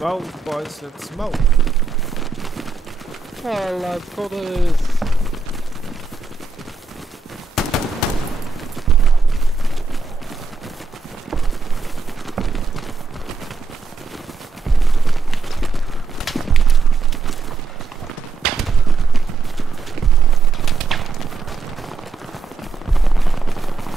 Well, boys, let's move. Hello, brothers.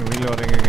Fucking reloading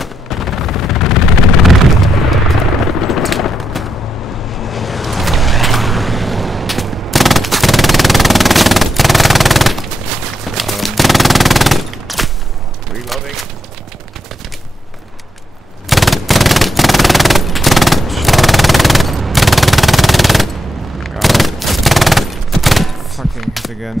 Again.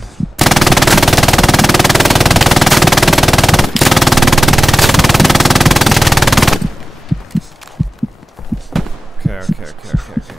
Okay, okay, okay, okay, okay.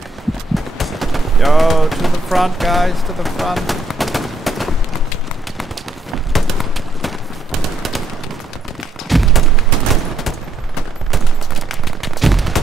Yo, to the front, guys, to the front.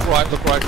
Right, look right.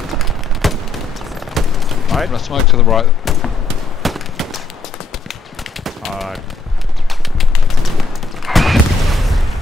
Right? Gonna smoke to the right. Alright.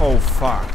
Oh, fuck.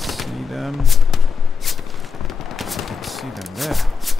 see them. I can see them there.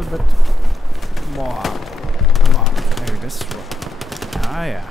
A little bit more. Come on, maybe this one. Ah, yeah.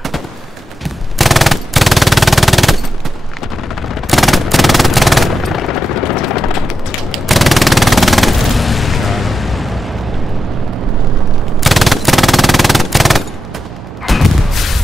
Got him.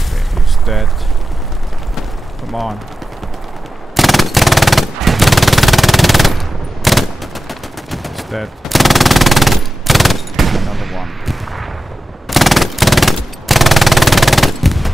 Okay, he's dead. Come on. He's dead. Another one.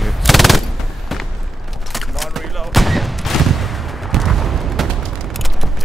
Hit. Come on, reload.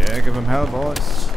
Yeah, give him hell, boys.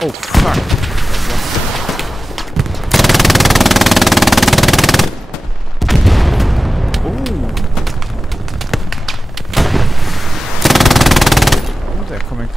Oh, fuck.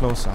Closer.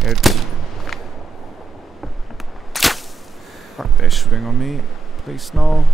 Hit. They're shooting on me. Please no.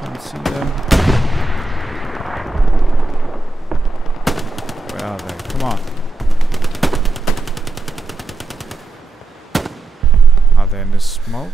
Can't see them. Where are they? Come on. Are they in the smoke?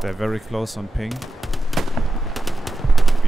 They're very close on ping.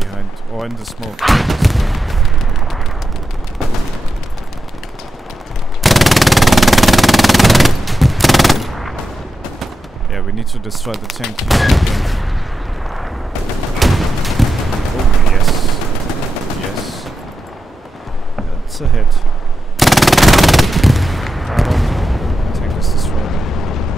Behind oh, or in the smoke. Yeah, we need to destroy the tank. ping. Oh yes, yes. That's a hit. Got him. Tank is destroyed.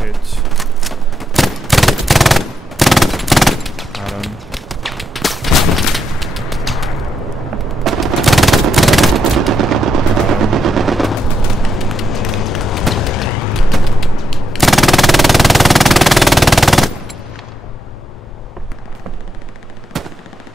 Hit. Got him. Got him.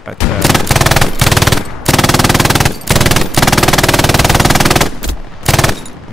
Right there.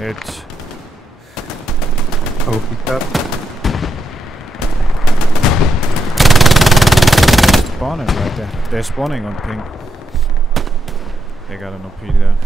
Hit. Oh, pick up. Spawning right there. They're spawning on ping. They got an OP there.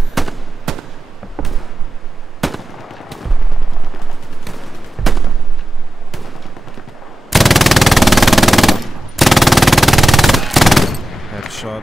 Headshot.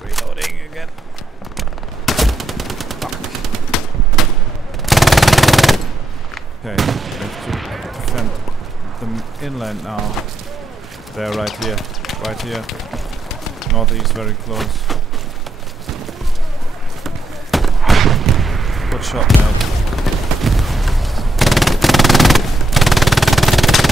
Reloading again. Okay, we have to defend inland now. They're right here. Right here. Northeast, very close. Good shot, man.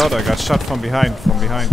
Shot, I got shot from behind, from behind.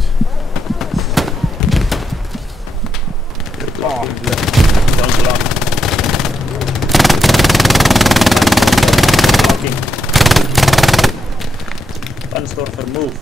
Vansdorfer, move.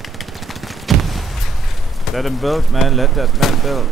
Let him build, man, let that man build.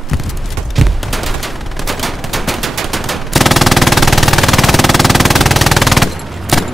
Oh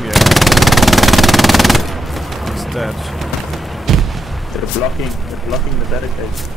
yeah. Dead. They're blocking, they're blocking the barricades.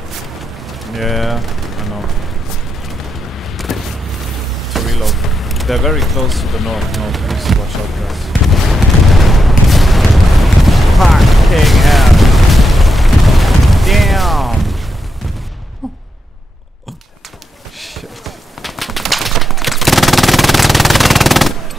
Yeah, I know. Reload. They're very close to the north. Watch out, guys. Fucking hell! Damn! Shit.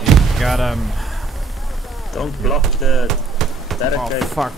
You got him. Don't block the Oh, barricade. fuck.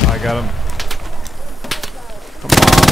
I got him. Come on.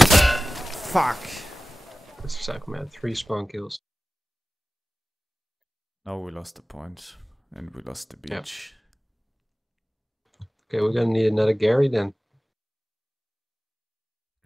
Fuck. That's Psycho Man. Three spawn kills. No, we lost the. And we lost the Yeah. beach. Okay, we're gonna need another Gary then.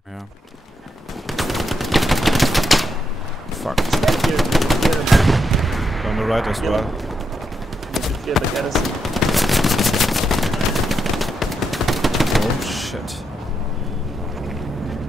Yeah. Fuck. Stand here, here, On the right as well. should get the garrison. Oh shit.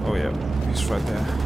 Oh yeah, he's right there.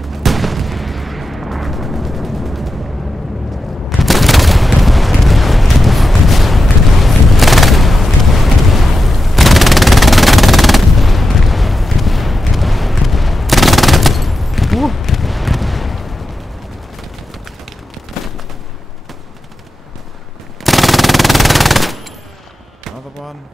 Another one.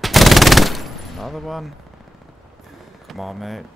Another one. Come on, mate.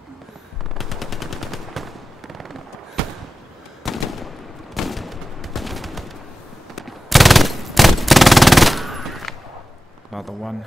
Another one.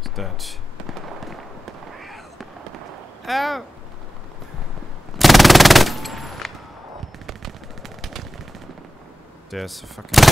Is that? Ow! There's a fucking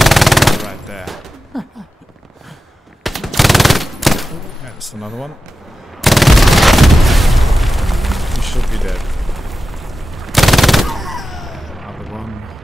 right there. That's another one. He should be dead. Another one.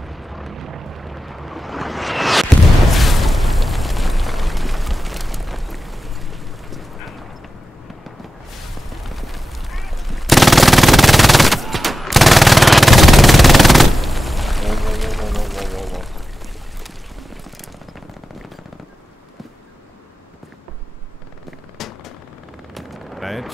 On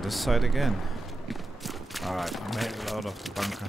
this side again. Alright, I made it out of the bunker.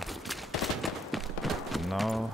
Now,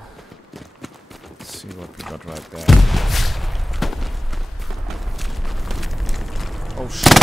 let's see what we got right there. Oh shit.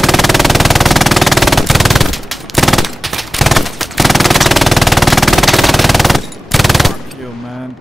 Fuck you, man.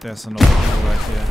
There's another opening right here.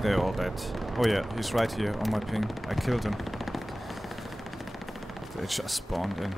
They're all dead. Oh yeah, he's right here on my ping. I killed him. They just spawned in.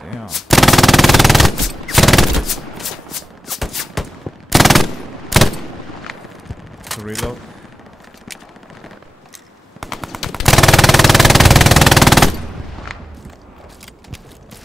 Damn. To reload.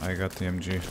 I got the MG.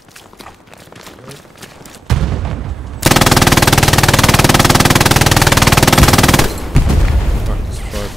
Fuck destroyed.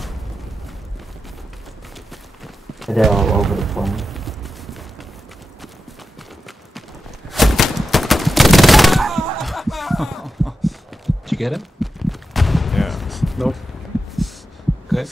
They're all over the phone. Did you get him? Yeah. Nope. Okay.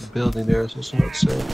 The building there is also not safe.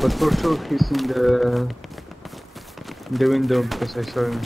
But for sure he's in the in the window because I saw him.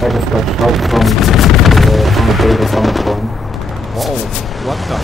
I just got shot from the, from the data on the phone. Oh, Whoa, what the?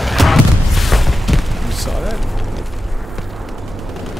You saw that?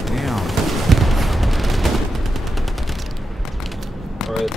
Damn. Alright.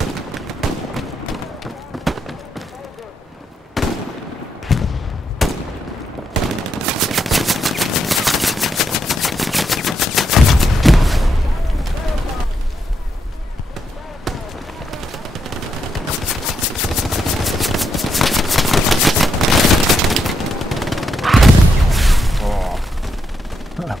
Oh.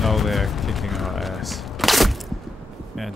now they're kicking our ass.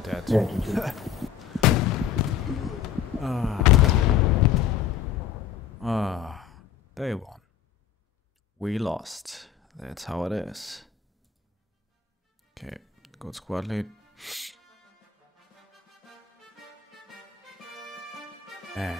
And dead. Yeah. Ah. Ah. They won. We lost. That's how it is. Okay, good squad lead. Man,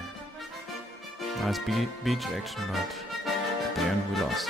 nice beach action, but at the end we lost.